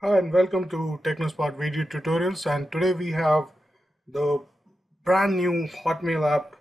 Hi and welcome to TechnoSpot video tutorials and today we have the brand new Hotmail app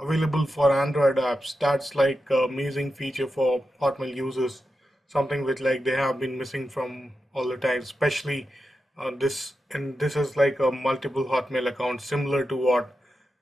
available for Android apps. That's like amazing feature for Hotmail users, something which like they have been missing from all the time, especially uh, this and this is like a multiple Hotmail account similar to what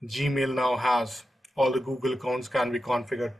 Gmail now has. All the Google accounts can be configured.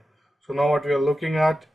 So now what we are looking at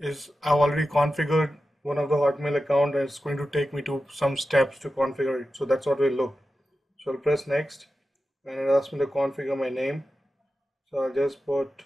is I've already configured one of the Hotmail account and it's going to take me to some steps to configure it. So that's what we'll look. So I'll press next and it asks me to configure my name. So I'll just put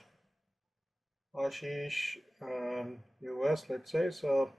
Ashish um, and US let's say so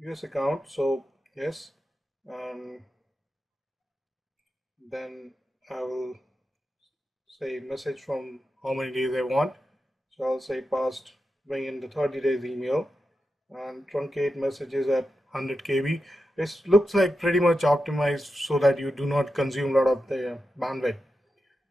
US account so yes and then I will say message from how many days I want so I'll say past bring in the 30 days email and truncate messages at 100 kb. It looks like pretty much optimized so that you do not consume a lot of the bandwidth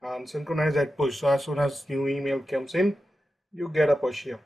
and synchronize that push. So as soon as new email comes in you get a push here.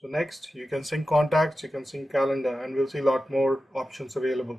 So next you can sync contacts you can sync calendar and we'll see a lot more options available.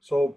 So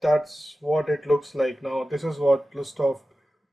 that's what it looks like. Now this is what list of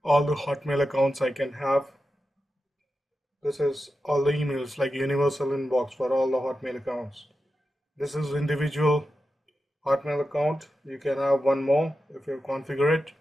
all the hotmail accounts i can have this is all the emails like universal inbox for all the Hotmail accounts. This is individual Hotmail account. You can have one more if you configure it.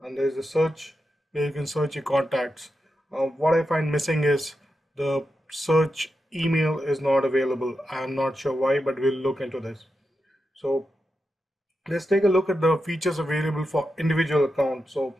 And there's a search where you can search your contacts. Uh, what I find missing is the search email is not available. I'm not sure why, but we'll look into this. So let's take a look at the features available for individual accounts. So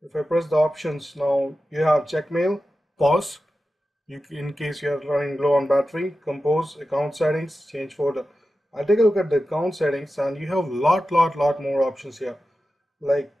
if I press the options now, you have check mail, pause, you in case you are running low on battery compose account settings change folder. I'll take a look at the account settings and you have lot lot lot more options here. Like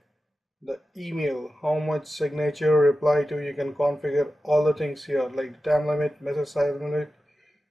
the email how much signature reply to you can configure all the things here like time limit message size limit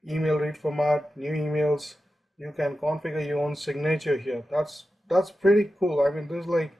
email read format new emails. You can configure your own signature here. That's that's pretty cool. I mean this like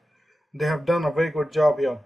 they have done a very good job here.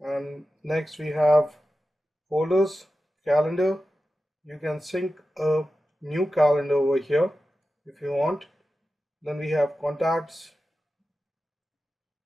And next we have folders calendar. You can sync a new calendar over here if you want. Then we have contacts.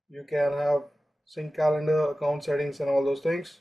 You can have sync calendar account settings and all those things.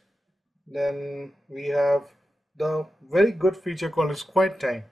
Then we have the very good feature called is quiet time.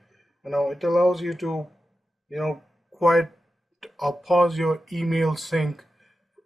Now it allows you to you know quiet or pause your email sync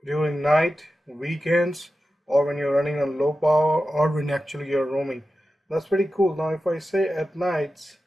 during night weekends or when you're running on low power or when actually you're roaming that's pretty cool. Now if I say at nights,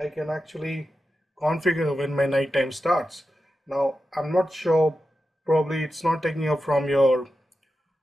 I can actually configure when my nighttime starts. Now I'm not sure, probably it's not taking up from your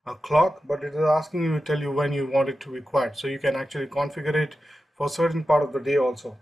uh, clock, but it is asking you to tell you when you want it to be quiet. So you can actually configure it for certain part of the day also.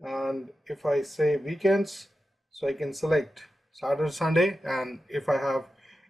And if I say weekends, so I can select Saturday, Sunday, and if I have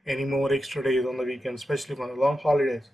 any more extra days on the weekend, especially on the long holidays,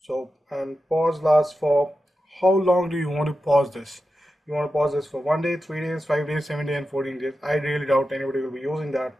so and pause lasts for how long do you want to pause this? You want to pause this for one day three days five days seven days and 14 days? I really doubt anybody will be using that.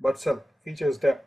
But still features there.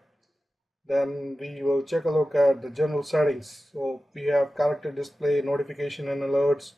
Then we will check a look at the general settings. So we have character display notification and alerts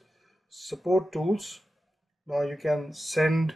support tools. Now you can send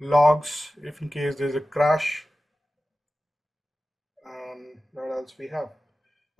logs if in case there's a crash. And what else we have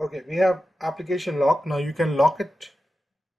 okay we have application lock. Now you can lock it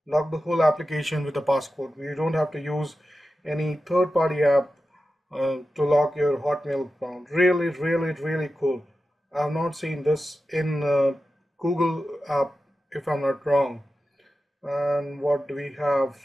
lock the whole application with a passcode. You don't have to use any third-party app uh, to lock your hotmail account. Really really really cool. I've not seen this in uh, google app if i'm not wrong. And what do we have?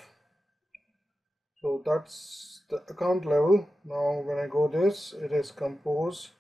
So that's the account level. Now when i go this it is compose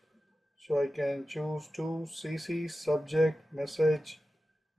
so I can choose to CC subject message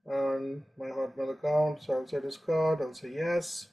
and my hotmail account. So I'll say discard I'll say yes.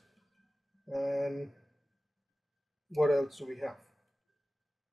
And what else do we have?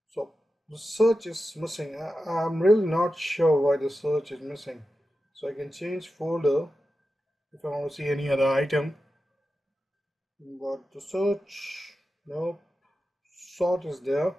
So the search is missing. I, am really not sure why the search is missing. So I can change folder if I want to see any other item. But the search no sort is there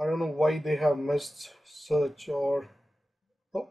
I don't know why they have missed search or oh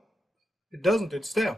it doesn't it's there.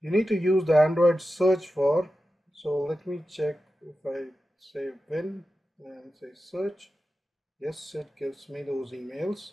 You need to use the Android search for so let me check if I say win and say search. Yes it gives me those emails.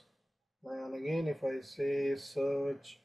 And again if I say search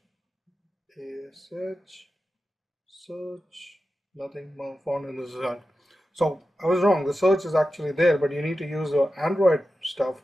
search search nothing found in the result so I was wrong the search is actually there but you need to use the Android stuff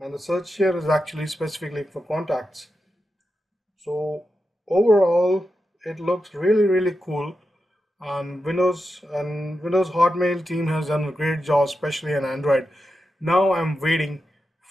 and the search here is actually specifically for contacts. So overall it looks really really cool. And Windows and Windows Hotmail team has done a great job especially on Android. Now I'm waiting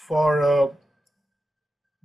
for a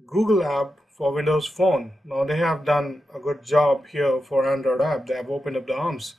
Google app for Windows Phone. Now they have done a good job here for Android app. They have opened up the arms.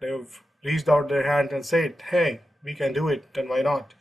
They've reached out their hand and said hey we can do it then why not?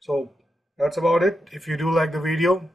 So that's about it. If you do like the video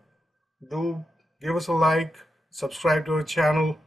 do give us a like subscribe to our channel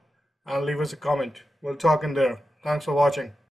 and leave us a comment. We'll talk in there. Thanks for watching